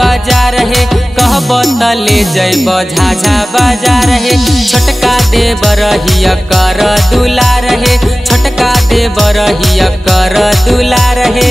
बाज़ार कह कहब तले जैब, झाझा बाज़ार है छोटका देव रहिया कर दुला रहे। छोटका देव रहिया कर दुला रहे।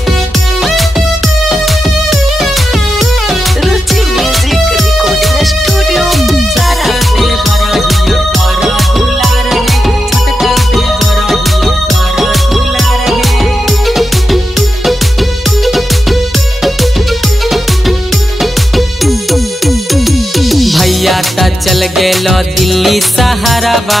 त चल गेलो दिल्ली सहाराबा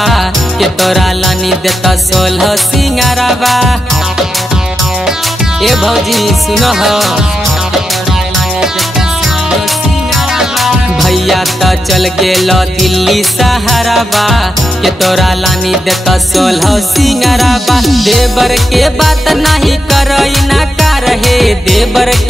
के तोरा लानी देता सोलह सिंगाराबा ए भौजी, सुनो भैया त चल गेलो दिल्ली सहाराबा के तोरा लानी देता सोलह सिंगाराबा देवर के बात नहीं करई ना का रहे, देवर के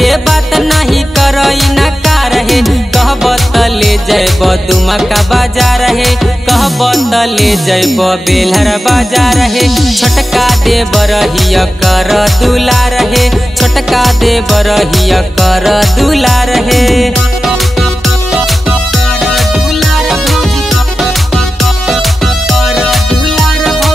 जैब दुमका बाज़ार हे कहब त ले जैब बेलहर बाज़ार हे छोटका दे बरहिया कर दुलार हे छोटका दे बरहिया कर दुलार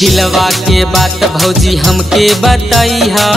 दिलवा के बात भौजी हमके बतैहा।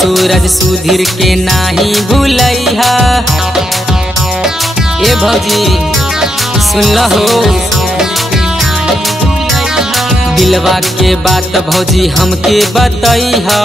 सूरज सुधीर के नाही भूलैहा। ए भौजी, सुन लहो दिलवा के बात भौजी हमके बतैहा।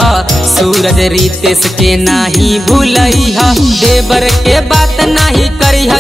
सूरज रितेश के नाही भूलैहा। देवर के बात नाही करिहा।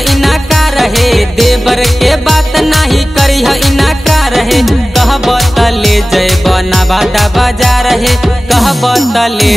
ले जैब नवादा बाज़ार हे कहब त ले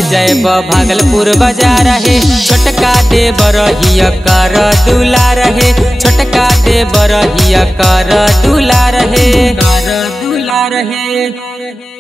भागलपुर बाज़ार हे छोटका दे बरहिया कर दुलार हे छोटका दे बरहिया कर दुलार हे कर दुलार हे